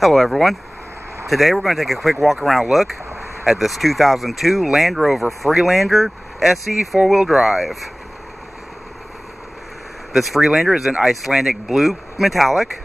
Hello everyone. Today we're going to take a quick walk around look at this 2002 Land Rover Freelander SE four-wheel drive. This Freelander is in Icelandic blue metallic.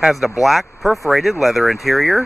Has the black perforated leather interior.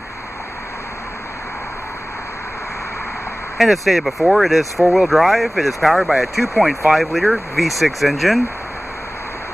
And as stated before, it is four-wheel drive. It is powered by a 2.5 liter V6 engine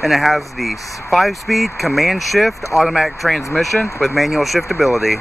and it has the 5-speed command shift automatic transmission with manual shiftability.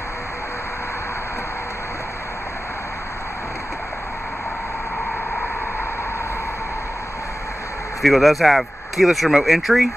This vehicle does have keyless remote entry,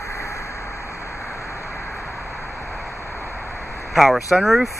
power sunroof,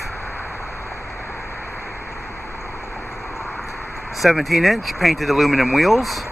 17 inch painted aluminum wheels,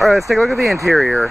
Alright, let's take a look at the interior.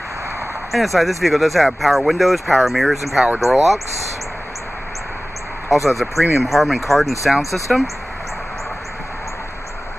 And inside this vehicle does have power windows, power mirrors, and power door locks. Also has a premium Harman Kardon sound system.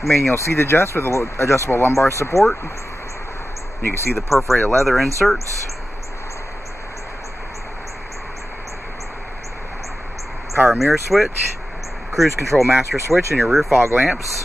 Manual seat adjust with adjustable lumbar support. You can see the perforated leather inserts. Power mirror switch. Cruise control master switch and your rear fog lamps.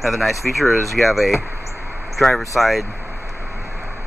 Another nice feature is you have a driver's side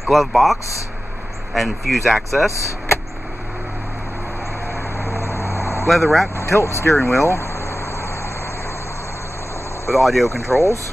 glove box and fuse access. Leather wrap tilt steering wheel with audio controls.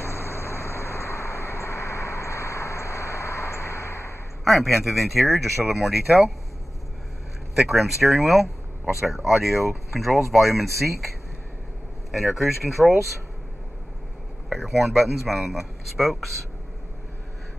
Alright, pan through the interior, just a little more detail. Thick rim steering wheel. Also got your audio controls, volume and seek. And your cruise controls. Got your horn buttons mounted on the spokes.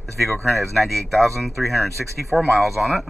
This vehicle currently has 98,364 miles on it.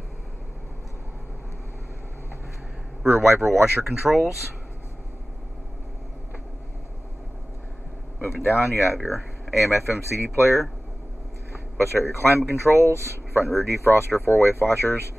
Rear wiper washer controls. Moving down, you have your AM FM CD player. Plus, your climate controls, front rear defroster, four way flashers,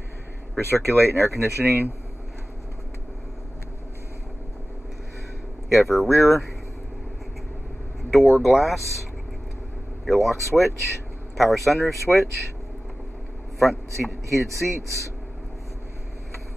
recirculate and air conditioning. You have your rear door glass, your lock switch, power sunroof switch, front seat, heated seats,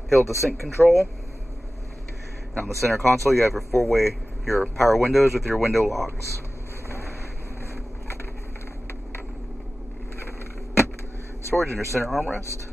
hill descent control. And on the center console, you have your four-way, your power windows with your window locks. Storage in your center armrest.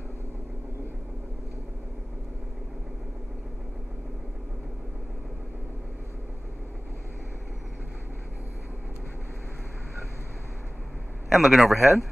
And looking overhead,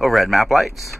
overhead map lights,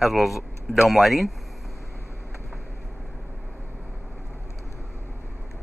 as well as dome lighting.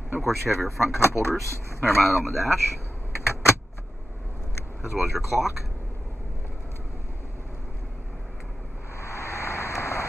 And of course, you have your front cup holders. They're mounted on the dash, as well as your clock.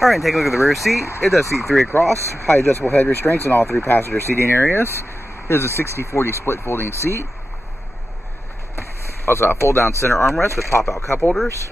All right, take a look at the rear seat. It does seat three across, high adjustable head restraints in all three passenger seating areas. It is a 60-40 split folding seat. Also a fold down center armrest with pop out cup holders.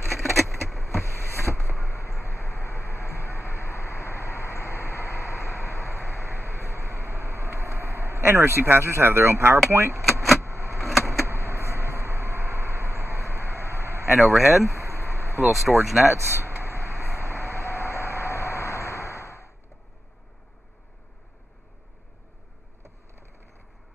And seat passengers have their own power point. And overhead, little storage nets.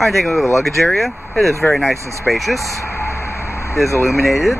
Alright, taking a look at the luggage area. It is very nice and spacious. It is illuminated.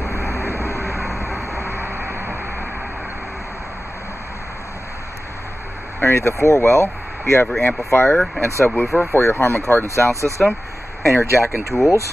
Underneath the floor well, you have your amplifier and subwoofer for your Harman Kardon sound system and your jack and tools.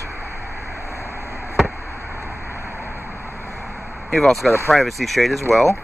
You've also got a privacy shade as well.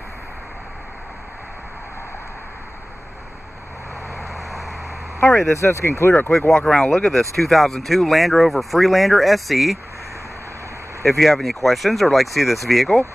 Alright, this does conclude our quick walk around look at this 2002 Land Rover Freelander SE. If you have any questions or like to see this vehicle,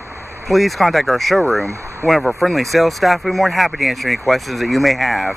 please contact our showroom. One of our friendly sales staff will be more than happy to answer any questions that you may have.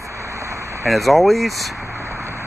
And as always,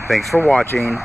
thanks for watching.